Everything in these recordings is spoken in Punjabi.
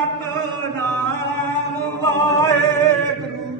ਸਤਨਾਮ ਵਾਹਿਗੁਰੂ।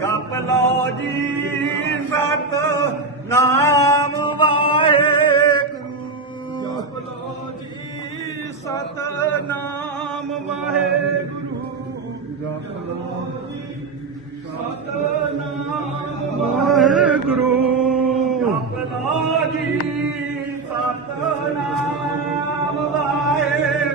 ਜਪ ਲਓ ਜੀ।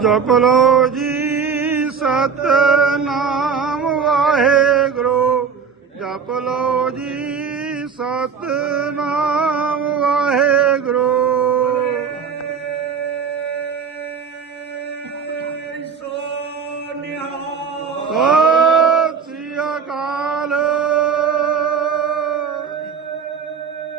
ਜਪ ਲੋ ਜੀ ਸਤਨਾਮ ਵਾਹਿਗੁਰੂ। ਜਪ ਲੋ ਜੀ ਸਤਨਾਮ ਵਾਹਿਗੁਰੂ।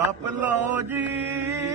ਜਪ ਲਓ ਜੀ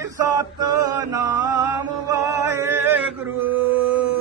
ਸਤਨਾਮ ਵਾਹਿਗੁਰੂ।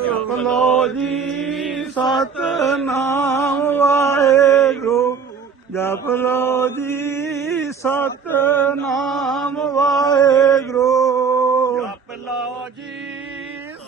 ਜਪ ਲੋ ਜੀ ਸਤਨਾਮ ਵਾਹਿਗੁਰੂ। ਜਪ ਲੋ ਜੀ ਸਤਨਾਮ ਵਾਹਿਗੁਰੂ। ਜਪ ਲਓ ਜੀ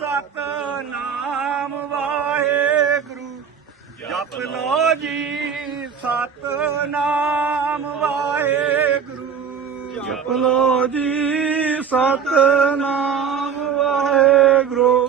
ਸਤਨਾਮ ਵਾਹਿਗੁਰੂ। ਜਪ ਲਓ ਜੀ ਸਤਨਾਮ ਵਾਹਿਗੁਰੂ। ਜਪ ਲੋ ਜੀ ਸਤਨਾਮ ਵਾਹਿਗੁਰੂ।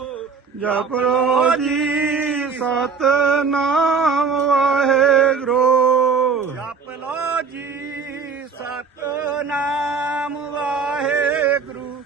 ਜਪ ਲੋ ਜੀ ਸਤਨਾਮ ਵਾਹਿਗੁਰੂ। ਜਪ ਲਓ ਜੀ ਸਤਨਾਮ ਵਾਹਿਗੁਰੂ।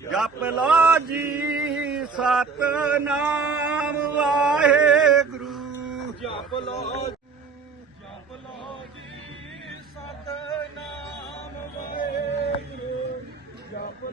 ਜਪ ਲਓ ਜੀ ਸਤਨਾਮ ਵਾਹਿਗੁਰੂ। ਜਪ ਲਓ ਜਪ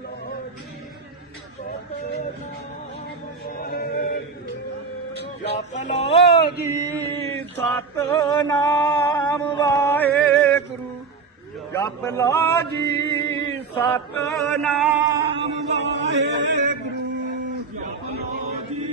ਲਓ ਜੀ ਸਤਨਾਮ ਵਾਹਿਗੁਰੂ, ਜਪ ਲਓ ਜੀ ਸਤਨਾਮ ਵਾਹਿਗੁਰੂ, ਜਪ ਲਓ ਜੀ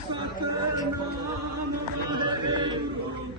ਸਤਨਾਮ ਵਾਹਿਗੁਰੂ,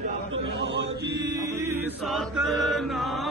ਜਪ ਲਓ ਜੀ ਸਤਨਾਮ ਜੀ ਸਤਨਾਮ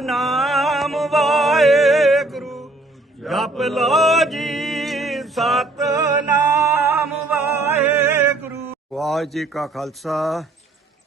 ਸਤਨਾਮ ਵਾਹਿਗੁਰੂ। ਜਪ ਲਓ ਜੀ, ਸਤਨਾਮ ਵਾਹਿਗੁਰੂ। ਵਾਹਿ ਜੀ ਕਾ ਖਾਲਸਾ,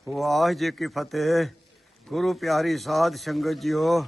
ਵਾਹਿ ਜੀ ਕੀ ਫਤਿਹ। ਗੁਰੂ ਪਿਆਰੀ ਸਾਧ ਸੰਗਤ ਜੀਓ,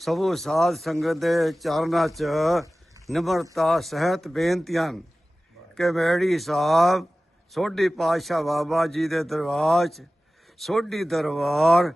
ਸਭੂ ਸਾਧ ਸੰਗਤ ਦੇ ਚਰਨਾਂ 'ਚ ਨਿਮਰਤਾ, ਸਹਿਤ ਬੇਨਤੀਆਂ ਕਿ ਮੈੜੀ ਸਾਹਿਬ ਸੋਢੀ ਪਾਤਸ਼ਾਹ ਬਾਬਾ ਜੀ ਦੇ ਦਰਬਾਰ 'ਚ, ਸੋਢੀ ਦਰਬਾਰ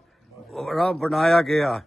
ਬਣਾਇਆ ਗਿਆ।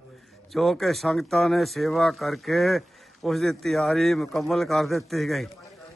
ਜੋ ਕਿ ਸੰਗਤਾਂ ਨੇ ਸੇਵਾ ਕਰਕੇ ਉਸ ਦੀ ਤਿਆਰੀ ਮੁਕੰਮਲ ਕਰ ਦਿੱਤੀ ਗਈ।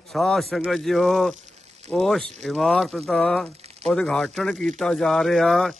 ਸਾਧ ਸੰਗਤ ਜੀਓ, ਉਸ ਇਮਾਰਤ ਦਾ ਉਦਘਾਟਨ ਕੀਤਾ ਜਾ ਰਿਹਾ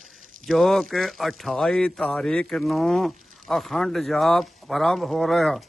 ਜੋ ਕਿ 28 ਤਾਰੀਖ ਨੂੰ ਅਖੰਡ ਜਾਪ ਆਰੰਭ ਹੋ ਰਿਹਾ।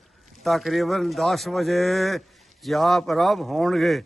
ਤਕਰੀਬਨ 10 ਵਜੇ ਜਾਪ ਆਰੰਭ ਹੋਣਗੇ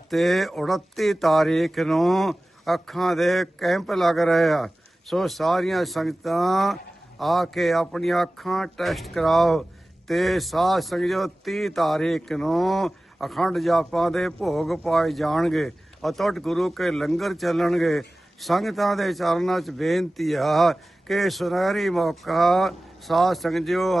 ਤੇ 29 ਤਾਰੀਖ ਨੂੰ ਅੱਖਾਂ ਦੇ ਕੈਂਪ ਲੱਗ ਰਹੇ ਆ। ਸੋ ਸਾਰੀਆਂ ਸੰਗਤਾਂ ਆ ਕੇ ਆਪਣੀਆਂ ਅੱਖਾਂ ਟੈਸਟ ਕਰਾਓ ਤੇ ਸਾਧ ਸੰਗਜੋ 30 ਤਾਰੀਖ ਨੂੰ ਅਖੰਡ ਜਾਪਾਂ ਦੇ ਭੋਗ ਪਾਏ ਜਾਣਗੇ। ਅਤੁੱਟ ਗੁਰੂ ਕੇ ਲੰਗਰ ਚੱਲਣਗੇ। ਸੰਗਤਾਂ ਦੇ ਚਰਨਾਂ 'ਚ ਬੇਨਤੀ ਆ ਕਿ ਸੁਨਹਿਰੀ ਮੌਕਾ ਸਾਧ ਸੰਗਜੋ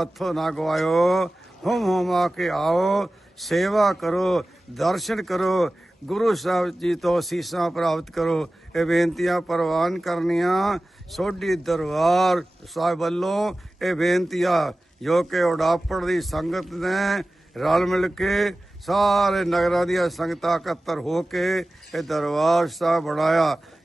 ਹੱਥੋਂ ਨਾ ਗਵਾਇਓ। ਹੁਮ ਹੁਮ ਆ ਕੇ ਆਓ, ਸੇਵਾ ਕਰੋ, ਦਰਸ਼ਨ ਕਰੋ, ਗੁਰੂ ਸਾਹਿਬ ਜੀ ਤੋਂ ਅਸੀਸਾਂ ਪ੍ਰਾਪਤ ਕਰੋ। ਇਹ ਬੇਨਤੀਆਂ ਪ੍ਰਵਾਨ ਕਰਨੀਆਂ। ਸੋਢੀ ਦਰਬਾਰ ਸਾਹਿਬ ਵੱਲੋਂ ਇਹ ਬੇਨਤੀ ਆ, ਜੋ ਕਿ ਉਡਾਪੜ ਦੀ ਸੰਗਤ ਨੇ ਰਲ ਮਿਲ ਕੇ ਸਾਰੇ ਨਗਰਾਂ ਦੀਆਂ ਸੰਗਤਾਂ ਇਕੱਤਰ ਹੋ ਕੇ ਇਹ ਦਰਬਾਰ ਸਾਹਿਬ ਬਣਾਇਆ।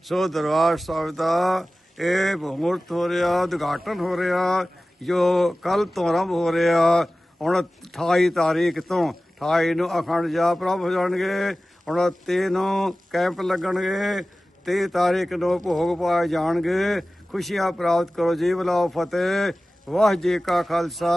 ਸੋ ਦਰਬਾਰ ਸਾਹਿਬ ਦਾ ਇਹ ਮਹੂਰਤ ਹੋ ਰਿਹਾ, ਉਦਘਾਟਨ ਹੋ ਰਿਹਾ, ਜੋ ਕੱਲ ਤੋਂ ਆਰੰਭ ਹੋ ਰਿਹਾ। ਹੁਣ 28 ਤਾਰੀਖ ਤੋਂ 28 ਨੂੰ ਅਖੰਡ ਜਾਪ ਪ੍ਰਭ ਹੋ ਜਾਣਗੇ 29 ਨੂੰ ਕੈਂਪ ਲੱਗਣਗੇ 30 ਤਾਰੀਖ ਨੂੰ ਭੋਗ ਪਾਏ ਜਾਣਗੇ। ਖੁਸ਼ੀਆਂ ਪ੍ਰਾਪਤ ਕਰੋ ਜੀ ਬਲਾਓ ਫਤਿਹ। ਵਾਹ ਜੀ ਕਾ ਖਾਲਸਾ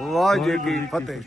ਵਾਹ ਜੀ ਕੀ ਫਤਿਹ।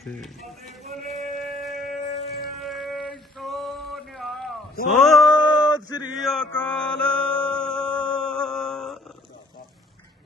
ਸਤਿ ਸ੍ਰੀ ਅਕਾਲ।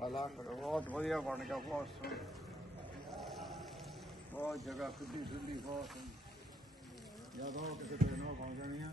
ਹਲਾ ਕਰੋ ਬਹੁਤ ਵਧੀਆ ਬਣ ਗਿਆ ਬਹੁਤ ਬਹੁਤ ਜਗ੍ਹਾ ਬਹੁਤ ਜਦੋਂ ਕਿਸੇ ਨਾ ਜਾਣੀ ਆ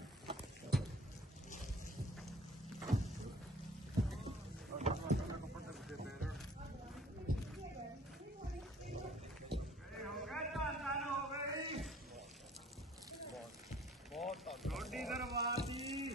ਛੋਟੀ ਦਰਬਾਰ ਦੀ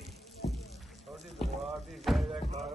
ਤੁਹਾਡੀ ਦੁਆ ਦੀ ਜੈ ਜੈਕਾਰ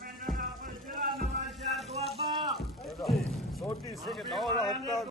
ਪਿੰਡ ਦਾ ਜ਼ਿਲ੍ਹਾ ਨਵਾਂ ਸ਼ਹਿਰ ਦੁਆਬਾ ਸੋਢੀ ਸਿੰਘ ਨੌਰ ਹੱਤਾ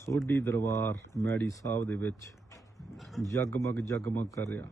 ਸੋਢੀ ਦਰਬਾਰ ਮੈੜੀ ਸਾਹਿਬ ਦੇ ਵਿੱਚ ਜਗਮਗ ਜਗਮਗ ਕਰ ਰਿਹਾ।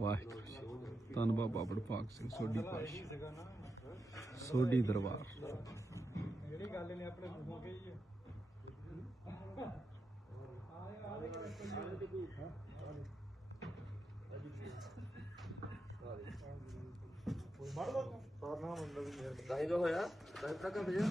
ਵਾਹਿਗੁਰੂ ਜੀ ਧੰਨ ਬਾਬਾ ਬੜਭਾਗ ਸਿੰਘ ਸੋਢੀ ਪਾਤਸ਼ਾਹ। ਸੋਢੀ ਦਰਬਾਰ। ਦਾਈ ਜੋ ਹੋਇਆ। ਦਾਈ ਤੱਕ ਭਜਿਆ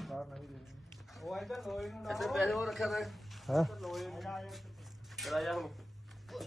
ਉਹ ਇੱਧਰ ਲੋਏ ਨੂੰ ਇੱਥੇ ਪੈਸੇ ਉਹ ਰੱਖਿਆ ਤਾ। ਹਾਂ? ਰਾਜਾ ਹੁਣ।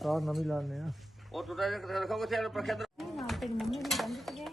ਕਾਰ ਨਵੀਂ ਲਾਣੇ ਆ। ਉਹ ਟੁੱਟਾ ਜਿਹਾ ਰੱਖੋ ਕਿੱਥੇ ਰੱਖਿਆ ਤਾ ਨਾਲ ਤੇਰੀ। ਮੰਮੀ ਵੀ ਬੰਦ ਤੇ ਗਏ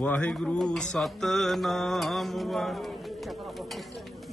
ਵਾਹਿਗੁਰੂ ਸਤਨਾਮ। ਵਾਹਿਗੁਰੂ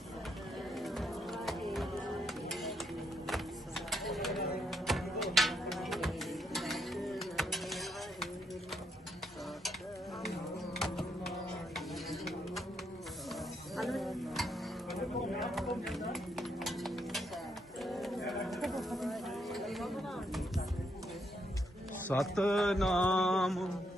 ਸਤਨਾਮ।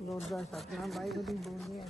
ਲੋਦਾ ਸਤਨਾ ਬਾਈ ਬੜੀ ਬੋਲਦੇ ਆ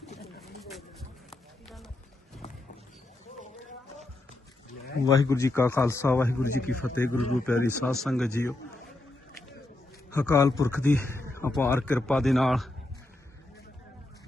ਵਾਹਿਗੁਰੂ ਜੀ ਕਾ ਖਾਲਸਾ, ਵਾਹਿਗੁਰੂ ਜੀ ਕੀ ਫਤਿਹ, ਗੁਰੂ ਰੂਪ ਪਿਆਰੀ ਸਾਧ ਸੰਗਤ ਜੀਓ। ਅਕਾਲ ਪੁਰਖ ਦੀ ਅਪਾਰ ਕਿਰਪਾ ਦੇ ਨਾਲ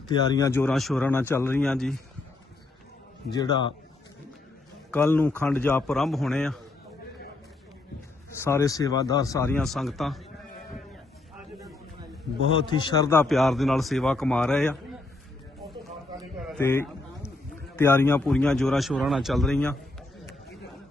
ਤਿਆਰੀਆਂ, ਜੋਰਾਂ, ਸ਼ੋਰਾਂ ਨਾਲ ਚੱਲ ਰਹੀਆਂ ਜੀ। ਜਿਹੜਾ ਕੱਲ ਨੂੰ ਖੰਡ ਜਾਪ ਆਰੰਭ ਹੋਣੇ ਆ ਸਾਰੇ ਸੇਵਾਦਾਰ, ਸਾਰੀਆਂ ਸੰਗਤਾਂ ਬਹੁਤ ਹੀ ਸ਼ਰਧਾ ਪਿਆਰ ਦੇ ਨਾਲ ਸੇਵਾ ਕਮਾ ਰਹੇ ਆ ਤੇ ਤਿਆਰੀਆਂ ਪੂਰੀਆਂ ਜੋਰਾਂ ਸ਼ੋਰਾਂ ਨਾਲ ਚੱਲ ਰਹੀਆਂ।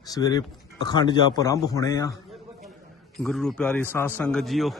ਸਵੇਰੇ ਅਖੰਡ ਜਾਪ ਆਰੰਭ ਹੋਣੇ ਆ। ਗੁਰੂ ਰੂਪ ਪਿਆਰੀ ਸਾਧ ਸੰਗਤ ਜੀਓ,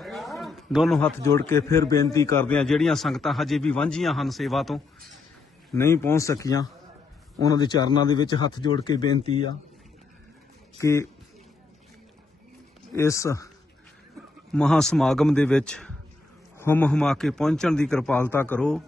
ਦੋਨੋਂ ਹੱਥ ਜੋੜ ਕੇ ਫਿਰ ਬੇਨਤੀ ਕਰਦੇ ਆ, ਜਿਹੜੀਆਂ ਸੰਗਤਾਂ ਹਜੇ ਵੀ ਵਾਂਝੀਆਂ ਹਨ ਸੇਵਾ ਤੋਂ, ਨਹੀਂ ਪਹੁੰਚ ਸਕੀਆਂ। ਉਹਨਾਂ ਦੇ ਚਰਨਾਂ ਦੇ ਵਿੱਚ ਹੱਥ ਜੋੜ ਕੇ ਬੇਨਤੀ ਆ ਕਿ ਇਸ ਮਹਾ ਸਮਾਗਮ ਦੇ ਵਿੱਚ ਹੁਮ ਹੁਮਾ ਕੇ ਪਹੁੰਚਣ ਦੀ ਕਿਰਪਾਲਤਾ ਕਰੋ।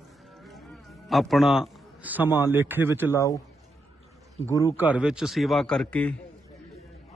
ਆਪਣਾ ਸਮਾਂ ਲੇਖੇ ਵਿੱਚ ਲਾਓ। ਗੁਰੂ ਘਰ ਵਿੱਚ ਸੇਵਾ ਕਰਕੇ,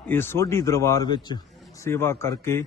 ਇਹ ਸੋਢੀ ਦਰਬਾਰ ਵਿੱਚ ਸੇਵਾ ਕਰਕੇ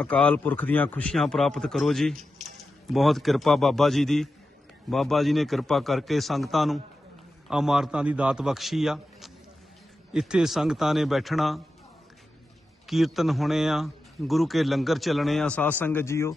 ਅਕਾਲ ਪੁਰਖ ਦੀਆਂ ਖੁਸ਼ੀਆਂ ਪ੍ਰਾਪਤ ਕਰੋ ਜੀ। ਬਹੁਤ ਕਿਰਪਾ ਬਾਬਾ ਜੀ ਦੀ। ਬਾਬਾ ਜੀ ਨੇ ਕਿਰਪਾ ਕਰਕੇ ਸੰਗਤਾਂ ਨੂੰ ਅਮਾਰਤਾਂ ਦੀ ਦਾਤ ਬਖਸ਼ੀ ਆ। ਇੱਥੇ ਸੰਗਤਾਂ ਨੇ ਬੈਠਣਾ ਕੀਰਤਨ ਹੋਣੇ ਆ, ਗੁਰੂ ਕੇ ਲੰਗਰ ਚੱਲਣੇ ਆ, ਸਾਧ ਸੰਗਤ ਜੀਓ,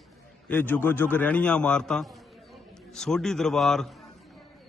ਇਹ ਜੁਗੋ ਜੁਗ ਰਹਿਣੀਆਂ ਇਮਾਰਤਾਂ। ਸੋਢੀ ਦਰਬਾਰ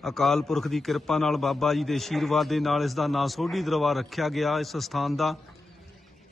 ਅਕਾਲ ਪੁਰਖ ਦੀ ਕਿਰਪਾ ਨਾਲ ਬਾਬਾ ਜੀ ਦੇ ਆਸ਼ੀਰਵਾਦ ਦੇ ਨਾਲ ਇਸ ਦਾ ਨਾਂ ਸੋਢੀ ਦਰਬਾਰ ਰੱਖਿਆ ਗਿਆ, ਇਸ ਸਥਾਨ ਦਾ।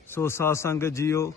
ਸੋ ਸਾਧ ਸੰਗਤ ਜੀਓ,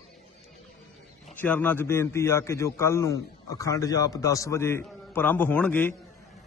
ਚਰਨਾਂ 'ਚ ਬੇਨਤੀ ਆ ਕਿ ਜੋ ਕੱਲ ਨੂੰ ਅਖੰਡ ਜਾਪ 10 ਵਜੇ ਪ੍ਰਾਰੰਭ ਹੋਣਗੇ,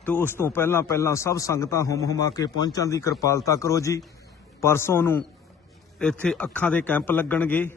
ਤੇ ਉਸ ਤੋਂ ਪਹਿਲਾਂ ਪਹਿਲਾਂ ਸਭ ਸੰਗਤਾਂ ਹੁਮ ਹੁਮਾ ਕੇ ਪਹੁੰਚਣ ਦੀ ਕਿਰਪਾਲਤਾ ਕਰੋ ਜੀ। ਪਰਸੋਂ ਨੂੰ ਇੱਥੇ ਅੱਖਾਂ ਦੇ ਕੈਂਪ ਲੱਗਣਗੇ,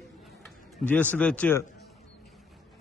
ਜਿਸ ਵਿੱਚ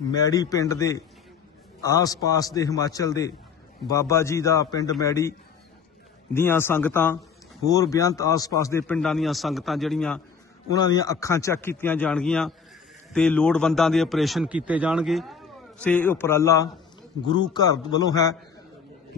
ਮੈੜੀ ਪਿੰਡ ਦੇ ਆਸ-ਪਾਸ ਦੇ ਹਿਮਾਚਲ ਦੇ ਬਾਬਾ ਜੀ ਦਾ ਪਿੰਡ ਮੈੜੀ ਦੀਆਂ ਸੰਗਤਾਂ, ਹੋਰ ਬੇਅੰਤ ਆਸ-ਪਾਸ ਦੇ ਪਿੰਡਾਂ ਦੀਆਂ ਸੰਗਤਾਂ ਜਿਹੜੀਆਂ ਉਹਨਾਂ ਦੀਆਂ ਅੱਖਾਂ ਚੈੱਕ ਕੀਤੀਆਂ ਜਾਣਗੀਆਂ ਤੇ ਲੋੜਵੰਦਾਂ ਦੇ ਆਪਰੇਸ਼ਨ ਕੀਤੇ ਜਾਣਗੇ। ਸੇ ਉਪਰਾਲਾ ਗੁਰੂ ਘਰ ਵੱਲੋਂ ਹੈ,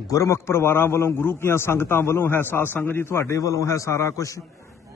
ਗੁਰਮੁਖ ਪਰਿਵਾਰਾਂ ਵੱਲੋਂ, ਗੁਰੂ ਕੀਆਂ ਸੰਗਤਾਂ ਵੱਲੋਂ ਹੈ, ਸਾਧ ਸੰਗਤ ਜੀ ਤੁਹਾਡੇ ਵੱਲੋਂ ਹੈ ਸਾਰਾ ਕੁਝ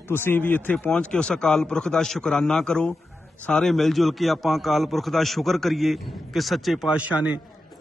ਤੁਸੀਂ ਵੀ ਇੱਥੇ ਪਹੁੰਚ ਕੇ ਉਸ ਅਕਾਲ ਪੁਰਖ ਦਾ ਸ਼ੁਕਰਾਨਾ ਕਰੋ। ਸਾਰੇ ਮਿਲ ਜੁਲ ਕੇ ਆਪਾਂ ਅਕਾਲ ਪੁਰਖ ਦਾ ਸ਼ੁਕਰ ਕਰੀਏ ਕਿ ਸੱਚੇ ਪਾਤਸ਼ਾਹ ਨੇ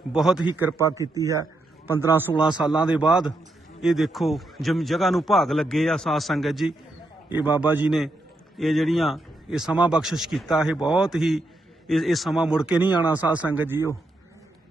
ਬਹੁਤ ਹੀ ਕਿਰਪਾ ਕੀਤੀ ਹੈ। 15 16 ਸਾਲਾਂ ਦੇ ਬਾਅਦ ਇਹ ਦੇਖੋ, ਜਮ ਜਗ੍ਹਾ ਨੂੰ ਭਾਗ ਲੱਗੇ ਆ ਸਾਧ ਸੰਗਤ ਜੀ। ਇਹ ਬਾਬਾ ਜੀ ਨੇ ਇਹ ਜਿਹੜੀਆਂ ਇਹ ਸਮਾਂ ਬਖਸ਼ਿਸ਼ ਕੀਤਾ, ਇਹ ਬਹੁਤ ਹੀ ਇਹ ਇਹ ਸਮਾਂ ਮੁੜ ਕੇ ਨਹੀਂ ਆਣਾ ਸਾਧ ਸੰਗਤ ਜੀ ਉਹ।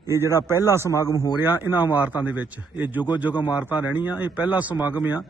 ਇਹ ਜਿਹੜਾ ਪਹਿਲਾ ਸਮਾਗਮ ਹੋ ਰਿਹਾ ਇਹਨਾਂ ਇਮਾਰਤਾਂ ਦੇ ਵਿੱਚ, ਇਹ ਜੁਗੋ ਜੁਗ ਇਮਾਰਤਾਂ ਰਹਿਣੀਆਂ, ਇਹ ਪਹਿਲਾ ਸਮਾਗਮ ਆ।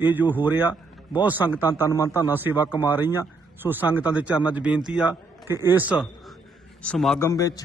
ਇਹ ਜੋ ਹੋ ਰਿਹਾ ਬਹੁਤ ਸੰਗਤਾਂ ਤਨ ਮਨ ਧਨ ਸੇਵਾ ਕਮਾ ਰਹੀਆਂ। ਸੋ ਸੰਗਤਾਂ ਦੇ ਚਰਨਾਂ 'ਚ ਬੇਨਤੀ ਆ ਕਿ ਇਸ ਸਮਾਗਮ ਵਿੱਚ,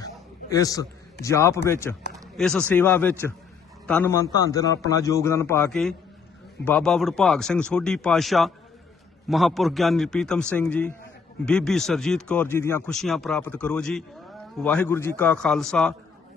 ਇਸ ਜਾਪ ਵਿੱਚ, ਇਸ ਸੇਵਾ ਵਿੱਚ ਤਨ ਮਨ ਧਨ ਦੇ ਨਾਲ ਆਪਣਾ ਯੋਗਦਾਨ ਪਾ ਕੇ ਬਾਬਾ ਵਡਭਾਗ ਸਿੰਘ ਸੋਢੀ ਪਾਤਸ਼ਾਹ ਮਹਾਪੁਰਖ ਗਿਆਨੀ ਪ੍ਰੀਤਮ ਸਿੰਘ ਜੀ, ਬੀਬੀ ਸਰਜੀਤ ਕੌਰ ਜੀ ਦੀਆਂ ਖੁਸ਼ੀਆਂ ਪ੍ਰਾਪਤ ਕਰੋ ਜੀ। ਵਾਹਿਗੁਰੂ ਜੀ ਕਾ ਖਾਲਸਾ,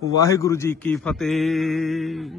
ਵਾਹਿਗੁਰੂ ਜੀ ਕੀ ਫਤਿਹ।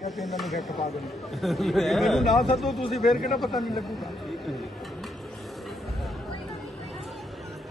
ਤੇ ਇਹਨਾਂ ਨੂੰ ਗੱਟ ਪਾ ਦੇਣੀ। ਮੈਨੂੰ ਨਾ ਸੱਦੋ, ਤੁਸੀਂ ਫੇਰ ਕਿਹੜਾ ਪਤਾ ਨਹੀਂ ਲੱਗੂਗਾ।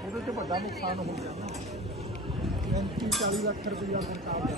ਉਹਦੇ ਤੇ ਵੱਡਾ ਨੁਕਸਾਨ ਹੋ ਗਿਆ ਨਾ। 35 40 ਲੱਖ ਰੁਪਇਆ ਸਰਕਾਰ ਦਾ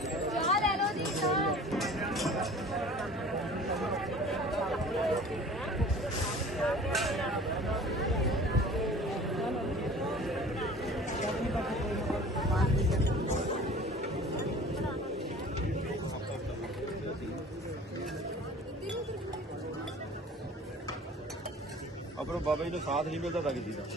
ਅਪਰੋ ਬਾਬਾ ਜੀ ਨੂੰ ਸਾਥ ਨਹੀਂ ਮਿਲਦਾ ਤਾਂ ਕਿਸੇ ਦਾ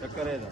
ਚੱਕਰ ਇਹਦਾ।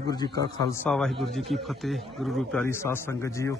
ਵਾਹਿਗੁਰੂ ਜੀ ਕਾ ਖਾਲਸਾ, ਵਾਹਿਗੁਰੂ ਜੀ ਕੀ ਫਤਿਹ। ਗੁਰੂ ਰੂਪ ਪਿਆਰੀ ਸਾਧ ਸੰਗਤ ਜੀਓ,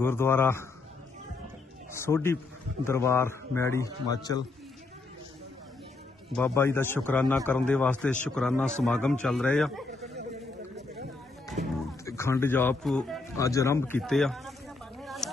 ਗੁਰਦੁਆਰਾ ਸੋਢੀ ਦਰਬਾਰ, ਮੈੜੀ, ਹਿਮਾਚਲ। ਬਾਬਾ ਜੀ ਦਾ ਸ਼ੁਕਰਾਨਾ ਕਰਨ ਦੇ ਵਾਸਤੇ ਸ਼ੁਕਰਾਨਾ ਸਮਾਗਮ ਚੱਲ ਰਹੇ ਆ। ਖੰਡ ਜਾਪ ਅੱਜ ਆਰੰਭ ਕੀਤੇ ਆ।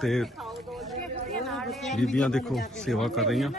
ਤੇ ਬੀਬੀਆਂ ਦੇਖੋ ਸੇਵਾ ਕਰ ਰਹੀਆਂ।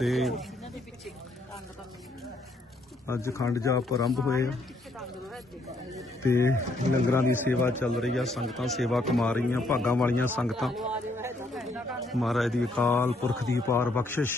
ਤੇ ਅੱਜ ਖੰਡ ਜਾਪ ਆਰੰਭ ਹੋਏ ਆ। ਤੇ ਲੰਗਰਾਂ ਦੀ ਸੇਵਾ ਚੱਲ ਰਹੀ ਆ, ਸੰਗਤਾਂ ਸੇਵਾ ਕਮਾ ਰਹੀਆਂ, ਭਾਗਾਂ ਵਾਲੀਆਂ ਸੰਗਤਾਂ। ਮਹਾਰਾਜ ਦੀ ਅਕਾਲ ਪੁਰਖ ਦੀ ਪਾਰ ਬਖਸ਼ਿਸ਼।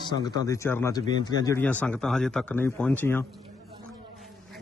ਸੰਗਤਾਂ ਦੇ ਚਰਨਾਂ 'ਚ ਬੇਨਤੀਆਂ, ਜਿਹੜੀਆਂ ਸੰਗਤਾਂ ਹਜੇ ਤੱਕ ਨਹੀਂ ਪਹੁੰਚੀਆਂ,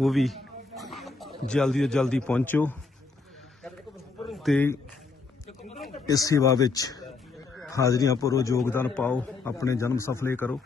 ਉਹ ਵੀ ਜਲਦੀ ਤੋਂ ਜਲਦੀ ਪਹੁੰਚੋ। ਤੇ ਇਸ ਸੇਵਾ ਵਿੱਚ ਹਾਜ਼ਰੀਆਂ ਭਰੋ, ਯੋਗਦਾਨ ਪਾਓ, ਆਪਣੇ ਜਨਮ ਸਫਲੇ ਕਰੋ।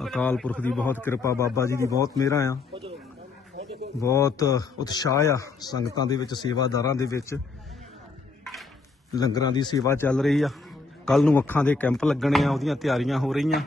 ਅਕਾਲ ਪੁਰਖ ਦੀ ਬਹੁਤ ਕਿਰਪਾ, ਬਾਬਾ ਜੀ ਦੀ ਬਹੁਤ ਮਿਹਰਾਂ ਆ। ਬਹੁਤ ਉਤਸ਼ਾਹ ਆ ਸੰਗਤਾਂ ਦੇ ਵਿੱਚ, ਸੇਵਾਦਾਰਾਂ ਦੇ ਵਿੱਚ। ਲੰਗਰਾਂ ਦੀ ਸੇਵਾ ਚੱਲ ਰਹੀ ਆ। ਕੱਲ ਨੂੰ ਅੱਖਾਂ ਦੇ ਕੈਂਪ ਲੱਗਣੇ ਆ, ਉਹਦੀਆਂ ਤਿਆਰੀਆਂ ਹੋ ਰਹੀਆਂ।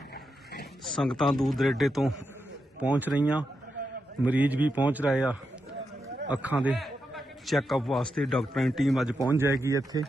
ਸੰਗਤਾਂ ਦੂਰ ਦਰੇਡੇ ਤੋਂ ਪਹੁੰਚ ਰਹੀਆਂ। ਮਰੀਜ਼ ਵੀ ਪਹੁੰਚ ਰਹੇ ਆ। ਅੱਖਾਂ ਦੇ ਚੈੱਕਅਪ ਵਾਸਤੇ ਡਾਕਟਰਾਂ ਦੀ ਟੀਮ ਅੱਜ ਪਹੁੰਚ ਜਾਏਗੀ ਇੱਥੇ।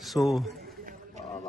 ਸੋ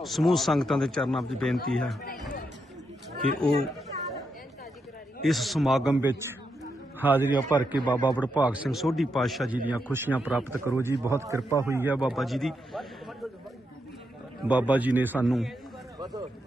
ਸਮੂਹ ਸੰਗਤਾਂ ਦੇ ਚਰਨਾਂ ਵਿੱਚ ਬੇਨਤੀ ਹੈ। ਕਿ ਉਹ ਇਸ ਸਮਾਗਮ ਵਿੱਚ ਹਾਜ਼ਰੀਆਂ ਭਰ ਕੇ ਬਾਬਾ ਵਡਭਾਗ ਸਿੰਘ ਸੋਢੀ ਪਾਤਸ਼ਾਹ ਜੀ ਦੀਆਂ ਖੁਸ਼ੀਆਂ ਪ੍ਰਾਪਤ ਕਰੋ ਜੀ। ਬਹੁਤ ਕਿਰਪਾ ਹੋਈ ਹੈ ਬਾਬਾ ਜੀ ਦੀ। ਬਾਬਾ ਜੀ ਨੇ ਸਾਨੂੰ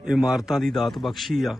ਇਮਾਰਤਾਂ ਦੀ ਦਾਤ ਬਖਸ਼ੀ ਆ।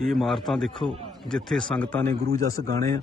ਇਹ ਇਮਾਰਤਾਂ ਦੇਖੋ, ਜਿੱਥੇ ਸੰਗਤਾਂ ਨੇ ਗੁਰੂ ਜਸ ਗਾਣੇ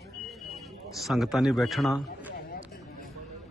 ਸੰਗਤਾਂ ਨੇ ਬੈਠਣਾ।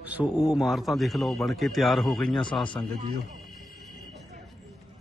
ਸੋ ਉਹ ਇਮਾਰਤਾਂ ਦੇਖ ਲਓ, ਬਣ ਕੇ ਤਿਆਰ ਹੋ ਗਈਆਂ ਸਾਧ ਸੰਗਤ ਜੀ ਉਹ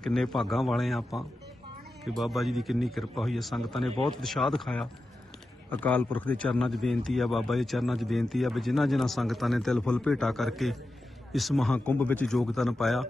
ਕਿੰਨੇ ਭਾਗਾਂ ਵਾਲੇ ਆ ਆਪਾਂ। ਕਿ ਬਾਬਾ ਜੀ ਦੀ ਕਿੰਨੀ ਕਿਰਪਾ ਹੋਈ ਹੈ। ਸੰਗਤਾਂ ਨੇ ਬਹੁਤ ਉਤਸ਼ਾਹ ਦਿਖਾਇਆ ਅਕਾਲ ਪੁਰਖ ਦੇ ਚਰਨਾਂ 'ਚ ਬੇਨਤੀ ਆ, ਬਾਬਾ ਜੀ ਦੇ ਚਰਨਾਂ 'ਚ ਬੇਨਤੀ ਆ ਵੀ ਜਿਨ੍ਹਾਂ ਜਿਨ੍ਹਾਂ ਸੰਗਤਾਂ ਨੇ ਤਿਲ ਫੁੱਲ ਭੇਟਾ ਕਰਕੇ ਇਸ ਮਹਾਕੁੰਭ ਵਿੱਚ ਯੋਗਦਾਨ ਪਾਇਆ।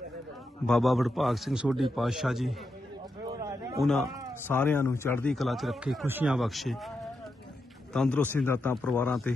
ਬਾਬਾ ਵਡਭਾਗ ਸਿੰਘ ਸੋਢੀ ਪਾਤਸ਼ਾਹ ਜੀ, ਉਹਨਾਂ ਸਾਰਿਆਂ ਨੂੰ ਚੜ੍ਹਦੀ ਕਲਾ 'ਚ ਰੱਖੇ, ਖੁਸ਼ੀਆਂ ਬਖਸ਼ੇ। ਤੰਦਰੁਸਤੀ ਦਾਤਾ ਪਰਿਵਾਰਾਂ ਤੇ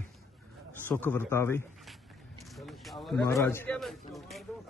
ਸੁੱਖ ਵਰਤਾਵੇ। ਮਹਾਰਾਜ,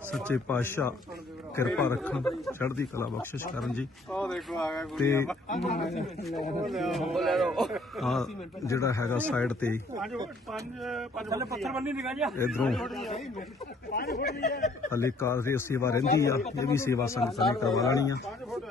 ਸੱਚੇ ਪਾਤਸ਼ਾਹ ਕਿਰਪਾ ਰੱਖਣ ਚੜ੍ਹਦੀ ਕਲਾ ਬਖਸ਼ਿਸ਼ ਕਰਨ ਜੀ। ਤੇ ਆ ਜਿਹੜਾ ਹੈਗਾ ਸਾਈਡ ਤੇ ਇਧਰੋਂ ਹਲੇ ਕਾਰ ਦੀ ਸੇਵਾ ਰਹਿੰਦੀ ਆ ਇਹ ਵੀ ਸੇਵਾ ਸੰਗਤਾਂ ਨੇ ਕਰਵਾ ਲੈਣੀ ਆ।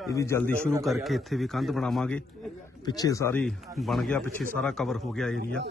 ਇਹ ਵੀ ਜਲਦੀ ਸ਼ੁਰੂ ਕਰਕੇ ਇੱਥੇ ਵੀ ਕੰਧ ਬਣਾਵਾਂਗੇ। ਪਿੱਛੇ ਸਾਰੀ ਬਣ ਗਿਆ ਪਿੱਛੇ ਸਾਰਾ ਕਵਰ ਹੋ ਗਿਆ ਏਰੀਆ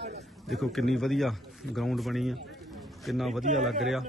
ਦੇਖੋ ਕਿੰਨੀ ਵਧੀਆ ਗਰਾਊਂਡ ਬਣੀ ਆ ਕਿੰਨਾ ਵਧੀਆ ਲੱਗ ਰਿਹਾ।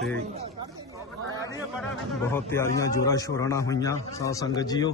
ਤੇ ਬਹੁਤ ਤਿਆਰੀਆਂ ਜੋਰਾਂ ਸ਼ੋਰਾਂ ਨਾਲ ਹੋਈਆਂ। ਸਾਧ ਸੰਗਤ ਜੀਓ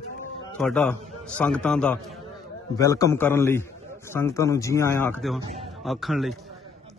ਤੁਹਾਡਾ ਸੰਗਤਾਂ ਦਾ ਵੈਲਕਮ ਕਰਨ ਲਈ ਸੰਗਤਾਂ ਨੂੰ ਜੀ ਆਇਆਂ ਆਖਦੇ ਹੋ ਆਖਣ ਲਈ।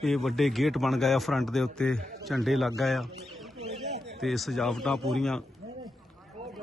ਇਹ ਵੱਡੇ ਗੇਟ ਬਣ ਗਏ ਆ ਫਰੰਟ ਦੇ ਉੱਤੇ ਝੰਡੇ ਲੱਗ ਗਏ ਆ ਤੇ ਸਜਾਵਟਾਂ ਪੂਰੀਆਂ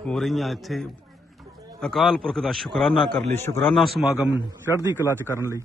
ਹੋ ਰਹੀਆਂ ਇੱਥੇ। ਅਕਾਲ ਪੁਰਖ ਦਾ ਸ਼ੁਕਰਾਨਾ ਕਰ ਲਈ ਸ਼ੁਕਰਾਨਾ ਸਮਾਗਮ ਚੜ੍ਹਦੀ ਕਲਾ ਚ ਕਰਨ ਲਈ।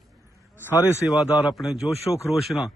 ਸਾਰੇ ਸੇਵਾਦਾਰ ਆਪਣੇ ਜੋਸ਼ੋ ਖਰੋਸ਼ ਨਾਲ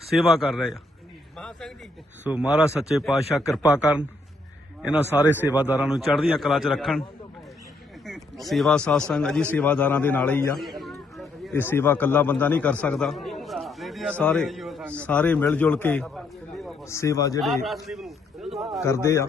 ਸੇਵਾ ਕਰ ਰਹੇ ਆ। ਸੋ ਮਹਾਰਾਜ ਸੱਚੇ ਪਾਤਸ਼ਾਹ ਕਿਰਪਾ ਕਰਨ। ਇਹਨਾਂ ਸਾਰੇ ਸੇਵਾਦਾਰਾਂ ਨੂੰ ਚੜ੍ਹਦੀਆਂ ਕਲਾ 'ਚ ਰੱਖਣ। ਸੇਵਾ ਸਾਧ ਸੰਗਤ ਜੀ ਸੇਵਾਦਾਰਾਂ ਦੇ ਨਾਲ ਹੀ ਆ। ਇਹ ਸੇਵਾ ਇਕੱਲਾ ਬੰਦਾ ਨਹੀਂ ਕਰ ਸਕਦਾ। ਸਾਰੇ ਸਾਰੇ ਮਿਲ ਜੁਲ ਕੇ ਸੇਵਾ ਜਿਹੜੇ ਕਰਦੇ ਆ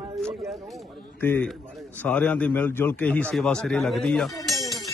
ਤੇ ਸਾਰਿਆਂ ਦੇ ਮਿਲ ਜੁਲ ਕੇ ਹੀ ਸੇਵਾ ਸਿਰੇ ਲੱਗਦੀ ਆ।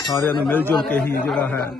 ਸਾਰਿਆਂ ਨੂੰ ਮਿਲ ਜੁਲ ਕੇ ਹੀ ਜਿਹੜਾ ਹੈ,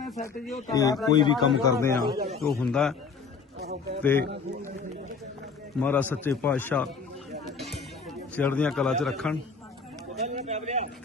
ਇਹ ਕੋਈ ਵੀ ਕੰਮ ਕਰਦੇ ਆ, ਉਹ ਹੁੰਦਾ। ਹੈ। ਤੇ ਮਹਾਰਾਜ ਸੱਚੇ ਪਾਤਸ਼ਾਹ ਚੜ੍ਹਦੀਆਂ ਕਲਾ 'ਚ ਰੱਖਣ।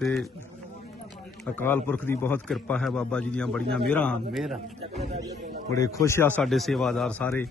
ਤੇ ਅਕਾਲ ਪੁਰਖ ਦੀ ਬਹੁਤ ਕਿਰਪਾ ਹੈ ਬਾਬਾ ਜੀ ਦੀਆਂ ਬੜੀਆਂ ਮਿਹਰਾਂ। ਹਨ ਮਿਹਰਾਂ ਬੜੇ ਖੁਸ਼ ਆ ਸਾਡੇ ਸੇਵਾਦਾਰ ਸਾਰੇ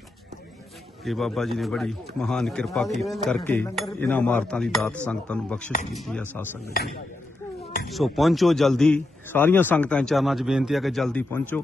ਕਿ ਬਾਬਾ ਜੀ ਨੇ ਬੜੀ ਮਹਾਨ ਕਿਰਪਾ ਕੀ ਕਰਕੇ ਇਹਨਾਂ ਇਮਾਰਤਾਂ ਦੀ ਦਾਤ ਸੰਗਤਾਂ ਨੂੰ ਬਖਸ਼ਿਸ਼ ਕੀਤੀ ਹੈ ਸਾਧ ਸੰਗਤ ਜੀ ਸੋ ਪਹੁੰਚੋ ਜਲਦੀ। ਸਾਰੀਆਂ ਸੰਗਤਾਂ ਚਰਨਾਂ 'ਚ ਬੇਨਤੀ ਆ ਕਿ ਜਲਦੀ ਪਹੁੰਚੋ।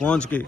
ਪਹੁੰਚ ਕੇ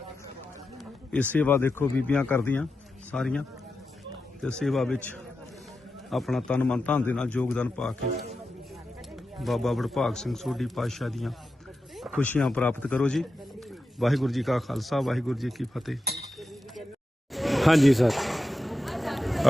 ਇਹ ਸੇਵਾ ਦੇਖੋ ਬੀਬੀਆਂ ਕਰਦੀਆਂ ਸਾਰੀਆਂ। ਤੇ ਸੇਵਾ ਵਿੱਚ ਆਪਣਾ ਤਨ ਮਨ ਧਨ ਦੇ ਨਾਲ ਯੋਗਦਾਨ ਪਾ ਕੇ ਬਾਬਾ ਵਡਭਾਗ ਸਿੰਘ ਸੋਢੀ ਪਾਤਸ਼ਾਹ ਦੀਆਂ ਖੁਸ਼ੀਆਂ ਪ੍ਰਾਪਤ ਕਰੋ ਜੀ। ਵਾਹਿਗੁਰੂ ਜੀ ਕਾ ਖਾਲਸਾ, ਵਾਹਿਗੁਰੂ ਜੀ ਕੀ ਫਤਿਹ। ਹਾਂਜੀ ਸਰ।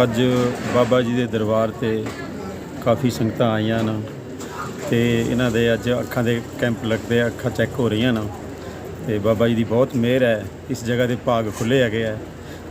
ਅੱਜ ਬਾਬਾ ਜੀ ਦੇ ਦਰਬਾਰ ਤੇ ਕਾਫੀ ਸੰਗਤਾਂ ਆਈਆਂ ਨੇ ਤੇ ਇਹਨਾਂ ਦੇ ਅੱਜ ਅੱਖਾਂ ਦੇ ਕੈਂਪ ਲੱਗਦੇ ਆ, ਅੱਖਾਂ ਚੈੱਕ ਹੋ ਰਹੀਆਂ ਨੇ। ਤੇ ਬਾਬਾ ਜੀ ਦੀ ਬਹੁਤ ਮਿਹਰ ਹੈ, ਇਸ ਜਗ੍ਹਾ ਦੇ ਭਾਗ ਖੁੱਲੇ ਹੈਗੇ ਆ।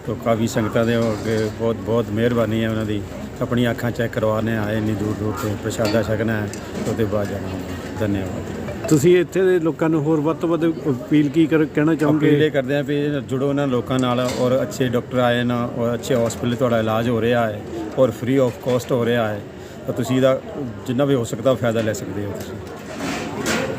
ਤੋ ਕਾਫੀ ਸੰਗਤਾਂ ਦੇ ਅੱਗੇ ਬਹੁਤ ਬਹੁਤ ਮਿਹਰਬਾਨੀ ਹੈ ਉਹਨਾਂ ਦੀ। ਆਪਣੀਆਂ ਅੱਖਾਂ ਚੈੱਕ ਕਰਵਾਉਣੇ ਆਏ ਇੰਨੀ ਦੂਰ ਦੂਰ ਤੋਂ ਪ੍ਰਸ਼ਾਦਾ ਛਕਣਾ ਹੈ ਤੇ ਉਹਦੇ ਬਾਅਦ ਜਾਣਾ ਹੁੰਦਾ ਧੰਨਵਾਦ। ਤੁਸੀਂ ਇੱਥੇ ਦੇ ਲੋਕਾਂ ਨੂੰ ਹੋਰ ਵੱਧ ਤੋਂ ਵੱਧ ਅਪੀਲ ਕੀ ਕਰ ਕਹਿਣਾ ਅਪੀਲ ਚਾਹੋਗੇ ਇਹ ਕਰਦੇ ਆ ਵੀ ਜੁੜੋ ਉਹਨਾਂ ਲੋਕਾਂ ਨਾਲ ਔਰ ਅੱਛੇ ਡਾਕਟਰ ਆਏ ਨਾ ਔਰ ਅੱਛੇ ਹਸਪੀਟਲ ਤੁਹਾਡਾ ਇਲਾਜ ਹੋ ਰਿਹਾ ਹੈ ਔਰ ਫ੍ਰੀ ਆਫ ਕਾਸਟ ਹੋ ਰਿਹਾ ਹੈ ਤਾਂ ਤੁਸੀਂ ਇਹਦਾ ਜਿੰਨਾ ਵੀ ਹੋ ਸਕਦਾ ਫਾਇਦਾ ਲੈ ਸਕਦੇ ਹੋ ਤੁਸੀਂ।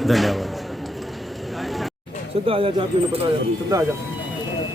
ਧੰਨਵਾਦ। ਸਿੱਧਾ ਆ ਜਾ ਚਾਹ ਪੀਣ ਪਤਾ ਜਾ ਸਿੱਧਾ ਆ ਜਾ।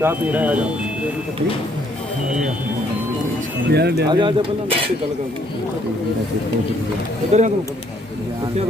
ਚਾਹ ਪੀ ਰਿਹਾ ਆ ਜਾ। ਠੀਕ ਆ ਜਾ ਆ ਜਾ ਪਹਿਲਾਂ ਤੇ ਗੱਲ ਕਰਦੇ। ਇੱਧਰ ਆ ਕਰੋ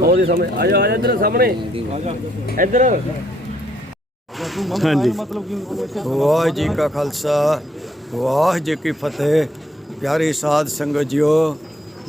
ਉਹਦੇ ਸਾਹਮਣੇ। ਆ ਜਾ ਆ ਜਾ ਇੱਧਰ ਸਾਹਮਣੇ। ਇੱਧਰ। ਹਾਂਜੀ। ਵਾਹਿਗੁਰੂ ਜੀ ਕਾ ਖਾਲਸਾ ਵਾਹਿਗੁਰੂ ਜੀ ਕੀ ਫਤਿਹ। ਪਿਆਰੀ ਸਾਧ ਸੰਗਤ ਜੀਓ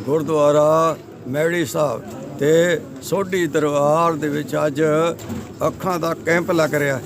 ਗੁਰਦੁਆਰਾ ਮੈੜੀ ਸਾਹਿਬ ਤੇ ਸੋਢੀ ਦਰਬਾਰ ਦੇ ਵਿੱਚ ਅੱਜ ਅੱਖਾਂ ਦਾ ਕੈਂਪ ਲੱਗ ਰਿਹਾ।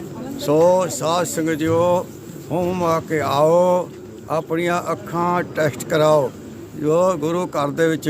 ਸੋ ਸਾਧ ਸੰਗਤ ਜੀਓ ਹੋਮ ਆ ਕੇ ਆਓ। ਆਪਣੀਆਂ ਅੱਖਾਂ ਟੈਸਟ ਕਰਾਓ। ਜੋ ਗੁਰੂ ਘਰ ਦੇ ਵਿੱਚ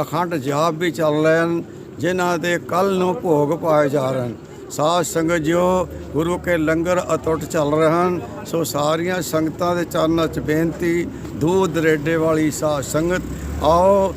ਅਖੰਡ ਜਾਪ ਵੀ ਚੱਲ ਰਹੇ ਹਨ ਜਿਨ੍ਹਾਂ ਦੇ ਕੱਲ ਨੂੰ ਭੋਗ ਪਾਏ ਜਾ ਰਹੇ ਹਨ। ਸਾਧ ਸੰਗਤ ਜਿਓ ਗੁਰੂ ਕੇ ਲੰਗਰ ਅਤੁੱਟ ਚੱਲ ਰਹੇ ਹਨ। ਸੋ ਸਾਰੀਆਂ ਸੰਗਤਾਂ ਦੇ ਚਰਨਾਂ 'ਚ ਬੇਨਤੀ ਦੂਰ ਦਰੇਡੇ ਵਾਲੀ ਸਾਧ ਸੰਗਤ, ਆਓ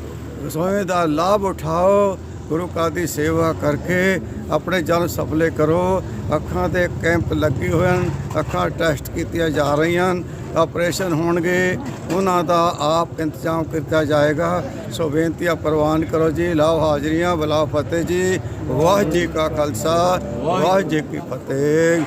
ਸੋਹੇ ਦਾ ਲਾਭ ਉਠਾਓ ਗੁਰੂ ਘਰ ਦੀ ਸੇਵਾ ਕਰਕੇ ਆਪਣੇ ਜਨ ਸਫਲੇ ਕਰੋ। ਅੱਖਾਂ ਦੇ ਕੈਂਪ ਲੱਗੇ ਹੋਏ ਹਨ। ਅੱਖਾਂ ਟੈਸਟ ਕੀਤੀਆਂ ਜਾ ਰਹੀਆਂ ਹਨ। ਆਪਰੇਸ਼ਨ ਹੋਣਗੇ। ਉਹਨਾਂ ਦਾ ਆਪ ਇੰਤਜ਼ਾਮ ਕੀਤਾ ਜਾਏਗਾ। ਸੋ ਬੇਨਤੀਆਂ ਪ੍ਰਵਾਨ ਕਰੋ ਜੀ। ਲਾਓ ਹਾਜ਼ਰੀਆਂ। ਬਲਾਓ ਫਤਿਹ ਜੀ। ਵਾਹਿਗੁਰੂ ਜੀ ਕਾ ਖਾਲਸਾ। ਵਾਹਿਗੁਰੂ ਜੀ ਕੀ ਫਤਿਹ।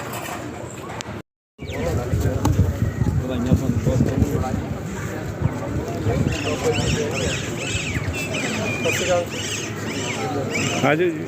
ਹਾਂਜੀ ਜੀ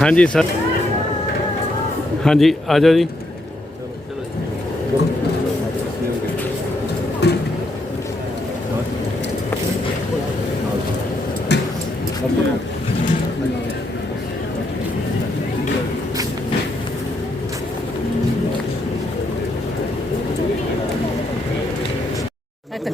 ਹਾਂਜੀ ਸਰ ਹਾਂਜੀ ਆ ਜਾਓ ਜੀ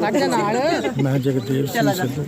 ਖੜ ਜਾ ਨਾਲ ਮੈਂ ਜਗਦੇਵ ਸਿੰਘ ਸਿੱਧੂ।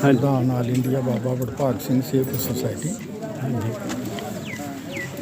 ਪ੍ਰਧਾਨ all India Baba Vadbhag Singh Sewak society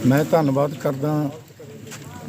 ਮੈਂ ਧੰਨਵਾਦ ਕਰਦਾ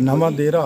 ਨਵਾਂ ਡੇਰਾ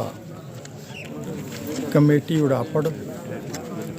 ਕਮੇਟੀ ਉੜਾਪੜ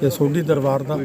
ਤੇ ਸੋਢੀ ਦਰਬਾਰ ਦਾ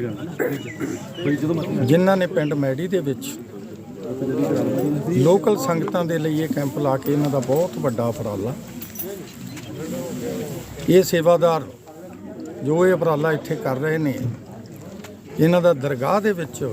ਜਿਨ੍ਹਾਂ ਨੇ ਪਿੰਡ ਮੈੜੀ ਦੇ ਵਿੱਚ ਲੋਕਲ ਸੰਗਤਾਂ ਦੇ ਲਈ ਇਹ ਕੈਂਪ ਲਾ ਕੇ ਇਹਨਾਂ ਦਾ ਬਹੁਤ ਵੱਡਾ ਉਪਰਾਲਾ। ਇਹ ਸੇਵਾਦਾਰ ਜੋ ਇਹ ਉਪਰਾਲਾ ਇੱਥੇ ਕਰ ਰਹੇ ਨੇ ਇਹਨਾਂ ਦਾ ਦਰਗਾਹ ਦੇ ਵਿੱਚ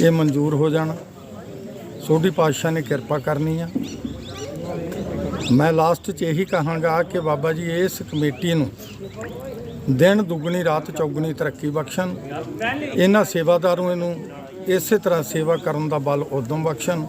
ਇਹ ਮਨਜ਼ੂਰ ਹੋ ਜਾਣਾ। ਸੋਢੀ ਪਾਤਸ਼ਾਹ ਨੇ ਕਿਰਪਾ ਕਰਨੀ ਆ। ਮੈਂ ਲਾਸਟ 'ਚ ਇਹੀ ਕਹਾਂਗਾ ਕਿ ਬਾਬਾ ਜੀ, ਇਸ ਕਮੇਟੀ ਨੂੰ ਦਿਨ ਦੁੱਗਣੀ, ਰਾਤ ਚੌਗਣੀ ਤਰੱਕੀ ਬਖਸ਼ਣ। ਇਹਨਾਂ ਸੇਵਾਦਾਰਾਂ ਨੂੰ ਇਸੇ ਤਰ੍ਹਾਂ ਸੇਵਾ ਕਰਨ ਦਾ ਬਲ ਉਦਮ ਬਖਸ਼ਣ।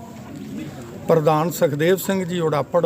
ਪ੍ਰਧਾਨ ਸੁਖਦੇਵ ਸਿੰਘ ਜੀ ਉਡਾਪੜ,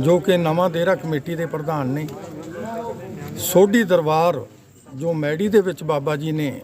ਜੋ ਕਿ ਨਵਾਂ ਡੇਰਾ ਕਮੇਟੀ ਦੇ ਪ੍ਰਧਾਨ ਨੇ, ਸੋਢੀ ਦਰਬਾਰ ਜੋ ਮੈੜੀ ਦੇ ਵਿੱਚ ਬਾਬਾ ਜੀ ਨੇ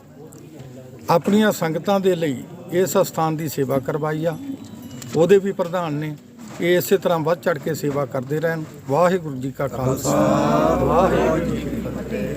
ਆਪਣੀਆਂ ਸੰਗਤਾਂ ਦੇ ਲਈ ਇਸ ਸਥਾਨ ਦੀ ਸੇਵਾ ਕਰਵਾਈ ਆ। ਉਹਦੇ ਵੀ ਪ੍ਰਧਾਨ ਨੇ ਇਹ ਇਸੇ ਤਰ੍ਹਾਂ ਵੱਧ ਚੜ ਕੇ ਸੇਵਾ ਕਰਦੇ ਰਹਿਣ। ਵਾਹਿਗੁਰੂ ਜੀ ਕਾ ਖਾਲਸਾ। ਵਾਹਿਗੁਰੂ ਜੀ ਕੀ ਫਤਿਹ।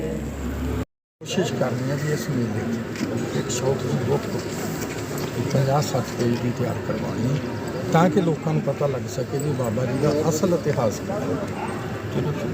ਕੋਸ਼ਿਸ਼ ਕਰਨੀ ਹੈ ਕਿ ਇਸ ਮੇਲੇ 'ਚ ਇੱਕ ਸ਼ੌਕ ਦੀ ਬੁੱਕ 50-60 ਪੇਜ ਦੀ ਤਿਆਰ ਕਰਵਾਉਣੀ। ਹੈ ਤਾਂ ਕਿ ਲੋਕਾਂ ਨੂੰ ਪਤਾ ਲੱਗ ਸਕੇ ਵੀ ਬਾਬਾ ਜੀ ਦਾ ਅਸਲ ਇਤਿਹਾਸ ਕੀ ਹੈ।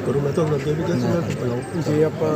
ਕਰੋ ਮੈਂ ਤੁਹਾਨੂੰ ਅੱਗੇ ਵੀ ਦੱਸਿਆ ਬਣਾਓ ਜੇ ਆਪਾਂ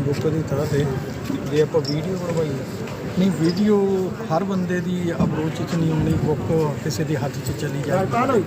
ਬੁੱਕ ਦੀ ਥਾਂ ਤੇ ਜੇ ਆਪਾਂ ਵੀਡੀਓ ਬਣਵਾਈਏ ਨਹੀਂ ਵੀਡੀਓ ਹਰ ਬੰਦੇ ਦੀ ਅਪਰੋਚ 'ਚ ਨਹੀਂ ਆਉਣੀ ਬੁੱਕ ਕਿਸੇ ਦੇ ਹੱਥ 'ਚ ਚਲੀ ਜਾਏ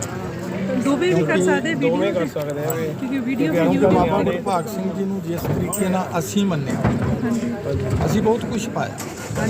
ਦੋਵੇਂ ਵੀ ਕਰ ਸਕਦੇ ਵੀਡੀਓ ਕਰ ਸਕਦੇ ਆ। ਕਿਉਂਕਿ ਵੀਡੀਓ ਵੀਡੀਓ ਬਾਬਾ ਗੁਰਭਾਗ ਸਿੰਘ ਜੀ ਨੂੰ ਜਿਸ ਤਰੀਕੇ ਨਾਲ ਅਸੀਂ ਮੰਨਿਆ ਅਸੀਂ ਬਹੁਤ ਕੁਝ ਪਾਇਆ।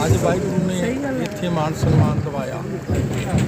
ਅੱਜ ਵਾਹਿਗੁਰੂ ਨੇ ਇੱਥੇ ਮਾਨ ਸਨਮਾਨ ਦਵਾਇਆ।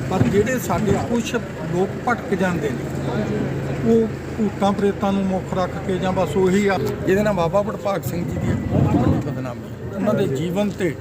ਪਰ ਜਿਹੜੇ ਸਾਡੇ ਕੁਝ ਲੋਕ ਭਟਕ ਜਾਂਦੇ ਨੇ ਉਹ ਭੂਤਾਂ ਪ੍ਰੇਤਾਂ ਨੂੰ ਮੁੱਖ ਰੱਖ ਕੇ ਜਾਂ ਬਸ ਉਹੀ ਆ ਜਿਹਦੇ ਨਾਲ ਬਾਬਾ ਗੁਰਭਾਗ ਸਿੰਘ ਜੀ ਦੀ ਬਹੁਤ ਬਦਨਾਮੀ। ਉਹਨਾਂ ਦੇ ਜੀਵਨ ਤੇ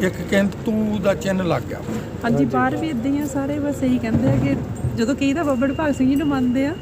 ਇੱਕ ਕਿੰਤੂ ਦਾ ਚਿੰਨ੍ਹ ਲੱਗ ਗਿਆ ਹਾਂਜੀ ਬਾਹਰ ਵੀ ਇਦਾਂ ਹੀ ਆ ਸਾਰੇ ਬਸ ਇਹੀ ਕਹਿੰਦੇ ਆ ਕਿ ਜਦੋਂ ਕਹੀਦਾ ਬੱਬੜ ਭਾਗ ਸਿੰਘ ਜੀ ਨੂੰ ਮੰਨਦੇ ਆ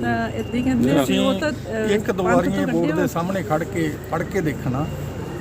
ਤਾਂ ਇਦਾਂ ਹੀ ਕਹਿੰਦੇ ਆ ਕਿ ਉਹ ਤਾਂ ਇੱਕ ਦੋ ਪੰਥ ਵਾਰੀ ਤੋਂ ਇਹ ਬੋਰਡ ਦੇ। ਸਾਹਮਣੇ ਖੜ ਕੇ ਪੜ ਕੇ ਦੇਖਣਾ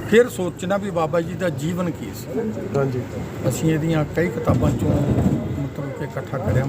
ਫਿਰ ਸੋਚਣਾ ਵੀ ਬਾਬਾ ਜੀ ਦਾ ਜੀਵਨ ਕੀ ਸੀ ਹਾਂਜੀ ਅਸੀਂ ਇਹਦੀਆਂ ਕਈ ਕਿਤਾਬਾਂ ਚੋਂ ਮਤਲਬ ਕਿ ਇਕੱਠਾ ਕਰਿਆ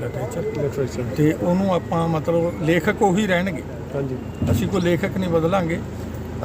ਲਿਟਰੇਚਰ ਲਿਟਰੇਚਰ ਤੇ ਉਹਨੂੰ ਆਪਾਂ ਮਤਲਬ ਲੇਖਕ ਉਹੀ ਰਹਿਣਗੇ। ਹਾਂਜੀ। ਅਸੀਂ ਕੋਈ ਲੇਖਕ ਨਹੀਂ ਬਦਲਾਂਗੇ।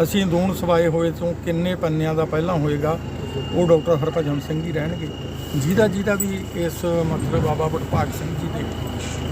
ਅਸੀਂ ਦੂਣ ਸਵਾਏ ਹੋਏ ਤੋਂ ਕਿੰਨੇ ਪੰਨਿਆਂ ਦਾ ਪਹਿਲਾਂ ਹੋਏਗਾ ਉਹ ਡਾਕਟਰ ਹਰਭਜਨ ਸਿੰਘ ਜੀ ਰਹਿਣਗੇ। ਜਿਹਦਾ ਜਿਹਦਾ ਵੀ ਇਸ ਮਤਲਬ ਬਾਬਾ ਬਟਭਾਗ ਸਿੰਘ ਜੀ ਦੇ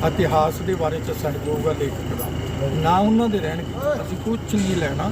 ਇਤਿਹਾਸ ਦੇ ਬਾਰੇ ਚ ਸਹਿਯੋਗ ਆ ਲੇਖਕ ਦਾ। ਨਾ ਉਹਨਾਂ ਦੇ ਰਹਿਣਗੇ। ਅਸੀਂ ਕੁਝ ਨਹੀਂ ਲੈਣਾ।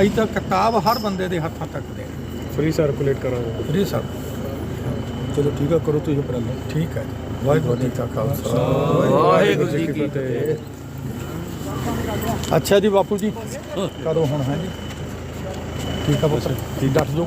ਅਸੀਂ ਤਾਂ ਕਿਤਾਬ ਹਰ ਬੰਦੇ ਦੇ ਹੱਥਾਂ ਤੱਕ ਦੇਣੀ ਫ੍ਰੀ ਸਰਕੂਲੇਟ ਕਰਾਂਗੇ। ਜੀ ਸਰ ਚਲੋ ਠੀਕ ਆ ਕਰੋ ਤੁਸੀਂ ਉਪਰਾਲਾ ਠੀਕ ਹੈ ਜੀ। ਵਾਹਿਗੁਰੂ ਜੀ ਕਾ ਖਾਲਸਾ। ਵਾਹਿਗੁਰੂ ਜੀ ਕੀ ਫਤਿਹ। ਅੱਛਾ ਜੀ ਬਾਪੂ ਜੀ ਕਰੋ ਹੁਣ ਹੈ ਜੀ। ਠੀਕ ਆ ਪੁੱਤਰ। ਜੀ ਡਟ ਜਾਓ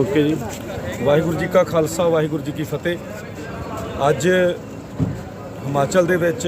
ਓਕੇ ਜੀ। ਵਾਹਿਗੁਰੂ ਜੀ ਕਾ ਖਾਲਸਾ ਵਾਹਿਗੁਰੂ ਜੀ ਕੀ ਫਤਿਹ। ਅੱਜ ਹਿਮਾਚਲ ਦੇ ਵਿੱਚ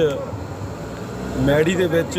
ਮੈੜੀ ਦੇ ਵਿੱਚ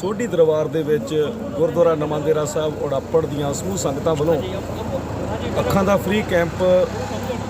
ਸੋਢੀ ਦਰਬਾਰ ਦੇ ਵਿੱਚ ਗੁਰਦੁਆਰਾ ਨਮਾਂਦੇਰਾ ਸਾਹਿਬ ਉੜਾਪੜ ਦੀਆਂ ਸਮੂਹ ਸੰਗਤਾਂ ਵੱਲੋਂ ਅੱਖਾਂ ਦਾ ਫ੍ਰੀ ਕੈਂਪ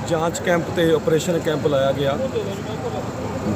ਜਾਂਚ ਕੈਂਪ ਤੇ ਆਪਰੇਸ਼ਨ ਕੈਂਪ ਲਾਇਆ ਗਿਆ।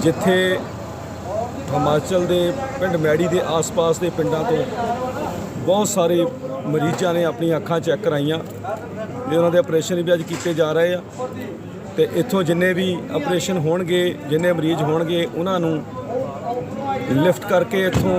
ਜਿੱਥੇ ਹਿਮਾਚਲ ਦੇ ਪਿੰਡ ਮੈੜੀ ਦੇ ਆਸ-ਪਾਸ ਦੇ ਪਿੰਡਾਂ ਤੋਂ ਬਹੁਤ ਸਾਰੇ ਮਰੀਜ਼ਾਂ ਨੇ ਆਪਣੀਆਂ ਅੱਖਾਂ ਚੈੱਕ ਕਰਾਈਆਂ ਤੇ ਉਹਨਾਂ ਦੇ ਆਪਰੇਸ਼ਨ ਵੀ ਅੱਜ ਕੀਤੇ ਜਾ ਰਹੇ ਆ। ਤੇ ਇੱਥੋਂ ਜਿੰਨੇ ਵੀ ਆਪਰੇਸ਼ਨ ਹੋਣਗੇ, ਜਿੰਨੇ ਮਰੀਜ਼ ਹੋਣਗੇ, ਉਹਨਾਂ ਨੂੰ ਲਿਫਟ ਕਰਕੇ ਇੱਥੋਂ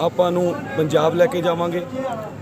ਆਪਾਂ ਨੂੰ ਪੰਜਾਬ ਲੈ ਕੇ ਜਾਵਾਂਗੇ।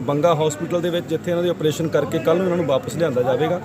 ਬੰਗਾ ਹਸਪੀਟਲ ਦੇ ਵਿੱਚ ਜਿੱਥੇ ਇਹਨਾਂ ਦੇ ਆਪਰੇਸ਼ਨ ਕਰਕੇ ਕੱਲ ਨੂੰ ਇਹਨਾਂ ਨੂੰ ਵਾਪਸ ਲਿਆਂਦਾ ਜਾਵੇਗਾ।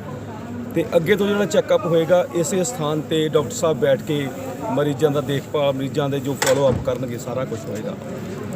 ਤੇ ਅੱਗੇ ਤੋਂ ਜਿਹੜਾ ਚੈੱਕਅਪ ਹੋਏਗਾ, ਇਸੇ ਸਥਾਨ ਤੇ ਡਾਕਟਰ ਸਾਹਿਬ ਬੈਠ ਕੇ ਮਰੀਜ਼ਾਂ ਦਾ ਦੇਖਭਾਲ, ਮਰੀਜ਼ਾਂ ਦੇ ਜੋ ਫੋਲੋ ਅਪ ਕਰਨਗੇ, ਸਾਰਾ ਕੁਝ ਹੋਏਗਾ।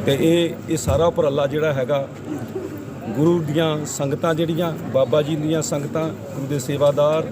ਤੇ ਇਹ ਇਹ ਸਾਰਾ ਉਪਰਾਲਾ ਜਿਹੜਾ ਹੈਗਾ, ਗੁਰੂ ਦੀਆਂ ਸੰਗਤਾਂ ਜਿਹੜੀਆਂ, ਬਾਬਾ ਜੀ ਦੀਆਂ ਸੰਗਤਾਂ, ਗੁਰੂ ਦੇ ਸੇਵਾਦਾਰ,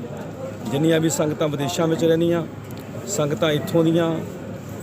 ਜਿੰਨੀਆਂ ਵੀ ਸੰਗਤਾਂ ਵਿਦੇਸ਼ਾਂ ਵਿੱਚ ਰਹਿੰਦੀਆਂ, ਸੰਗਤਾਂ ਇੱਥੋਂ ਦੀਆਂ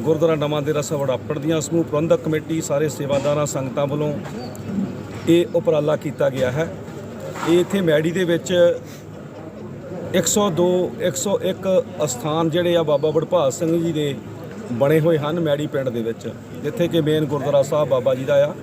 ਗੁਰਦੁਆਰਾ ਨਵਾਂ ਦੇਰਾ ਸਾਹਿਬ ਵੜਾਪੜ ਦੀਆਂ ਸਮੂਹ ਪ੍ਰਬੰਧਕ ਕਮੇਟੀ ਸਾਰੇ ਸੇਵਾਦਾਰਾਂ ਸੰਗਤਾਂ ਵੱਲੋਂ ਇਹ ਉਪਰਾਲਾ ਕੀਤਾ ਗਿਆ ਹੈ। ਇਹ ਇੱਥੇ ਮੈੜੀ ਦੇ ਵਿੱਚ 102 101 ਅਸਥਾਨ ਜਿਹੜੇ ਆ ਬਾਬਾ ਵਡਭਾਗ ਸਿੰਘ ਜੀ ਦੇ ਬਣੇ ਹੋਏ ਹਨ ਮੈੜੀ ਪਿੰਡ ਦੇ ਵਿੱਚ, ਜਿੱਥੇ ਕਿ ਮੇਨ ਗੁਰਦੁਆਰਾ ਸਾਹਿਬ ਬਾਬਾ ਜੀ ਦਾ ਆ।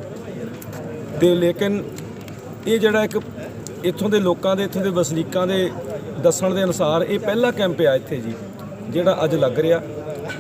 ਤੇ ਲੇਕਿਨ ਇਹ ਜਿਹੜਾ ਇੱਕ ਇੱਥੋਂ ਦੇ ਲੋਕਾਂ ਦੇ, ਇੱਥੋਂ ਦੇ ਵਸਨੀਕਾਂ ਦੇ ਦੱਸਣ ਦੇ ਅਨੁਸਾਰ ਇਹ ਪਹਿਲਾ ਕੈਂਪ ਆ ਇੱਥੇ ਜੀ, ਜਿਹੜਾ ਅੱਜ ਲੱਗ ਰਿਹਾ।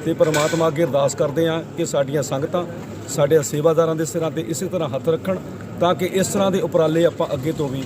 ਤੇ ਪ੍ਰਮਾਤਮਾ ਅੱਗੇ ਅਰਦਾਸ ਕਰਦੇ ਆ ਕਿ ਸਾਡੀਆਂ ਸੰਗਤਾਂ ਸਾਡੇ ਸੇਵਾਦਾਰਾਂ ਦੇ ਸਿਰਾਂ ਤੇ ਇਸੇ ਤਰ੍ਹਾਂ ਹੱਥ ਰੱਖਣ ਤਾਂ ਕਿ ਇਸ ਤਰ੍ਹਾਂ ਦੇ ਉਪਰਾਲੇ ਆਪਾਂ ਅੱਗੇ ਤੋਂ ਵੀ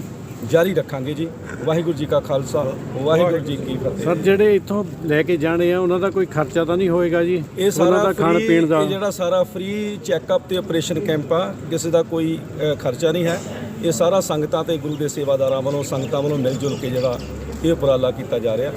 ਜਾਰੀ ਰੱਖਾਂਗੇ ਜੀ। ਵਾਹਿਗੁਰੂ ਜੀ ਕਾ ਖਾਲਸਾ ਵਾਹਿਗੁਰੂ ਜੀ ਕੀ ਫਤਿਹ। ਸਰ ਜਿਹੜੇ ਇੱਥੋਂ ਲੈ ਕੇ ਜਾਣੇ ਆ ਉਹਨਾਂ ਦਾ ਕੋਈ ਖਰਚਾ ਤਾਂ ਨਹੀਂ ਹੋਏਗਾ ਜੀ? ਇਹ ਸਾਰਾ ਖਾਣ ਪੀਣ ਦਾ? ਜਿਹੜਾ ਸਾਰਾ ਫ੍ਰੀ ਚੈੱਕਅਪ ਤੇ ਆਪਰੇਸ਼ਨ ਕੈਂਪ ਆ ਕਿਸੇ ਦਾ ਕੋਈ ਖਰਚਾ ਨਹੀਂ ਹੈ। ਇਹ ਸਾਰਾ ਸੰਗਤਾਂ ਤੇ ਗੁਰੂ ਦੇ ਸੇਵਾਦਾਰਾਂ ਵੱਲੋਂ ਸੰਗਤਾਂ ਵੱਲੋਂ ਮਿਲ ਜੁਲ ਕੇ ਜਿਹੜਾ ਇਹ ਉਪਰਾਲਾ ਕੀਤਾ ਜਾ ਰਿਹਾ।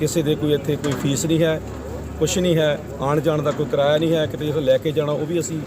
ਕਿਸੇ ਦੇ ਕੋਈ ਇੱਥੇ ਕੋਈ ਫੀਸ ਨਹੀਂ ਹੈ। ਕੁਛ ਨਹੀਂ ਹੈ ਆਣ ਜਾਣ ਦਾ ਕੋਈ ਕਿਰਾਇਆ ਨਹੀਂ ਹੈ ਕਿਤੇ ਜਿਹੜਾ ਲੈ ਕੇ ਜਾਣਾ ਉਹ ਵੀ ਅਸੀਂ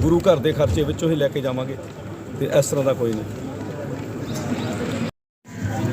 ਗੁਰੂ ਘਰ ਦੇ ਖਰਚੇ ਵਿੱਚੋਂ ਹੀ ਲੈ ਕੇ ਜਾਵਾਂਗੇ ਤੇ ਇਸ ਤਰ੍ਹਾਂ ਦਾ ਕੋਈ ਨਹੀਂ।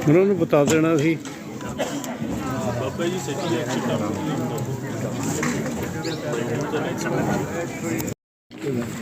ਉਹਨਾਂ ਨੂੰ ਬਤਾ ਦੇਣਾ ਸੀ।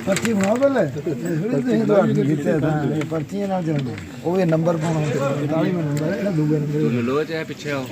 ਪਰਚੀ ਬਣਾਓ ਪਹਿਲੇ? ਤੁਸੀਂ ਤੁਹਾਡੀ ਜਿੱਤੇ ਤਾਂ ਪਰਚੀਆਂ ਨਾਲ ਜਾਣਾ ਉਹ ਇਹ ਨੰਬਰ ਪਾਉਣਾ ਹੁੰਦਾ 40 ਮੈਂ ਨੰਬਰ ਹੈ ਇਹਦਾ ਦੂਗਾ ਨੰਬਰ ਲੋ ਚਾਹੇ ਪਿੱਛੇ ਆਓ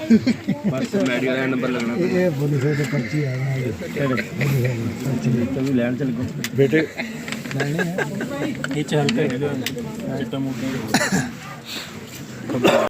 ਬਸ ਮੈਡੀਕਲ ਦਾ ਨੰਬਰ ਲੱਗਣਾ ਇਹ ਇਹ ਬੋਲੀ ਸੇ ਤੇ ਪਰਚੀ ਆ ਬੇਟੇ। ਨਹੀਂ ਹੈ।